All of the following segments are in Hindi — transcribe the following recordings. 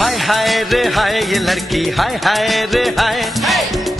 हाय हाय रे हाय ये लड़की हाय हाय रे हाय।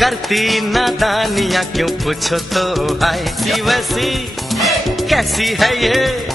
करती नादानियाँ क्यों पूछो तो हाय? वैसी कैसी है ये?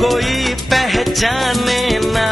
कोई पहचाने ना।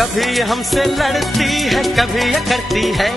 कभी हमसे लड़ती है कभी ये करती है।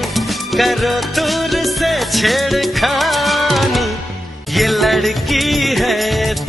करो दूर से छेड़खानी। ये लड़की है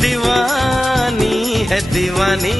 दीवानी है दीवानी।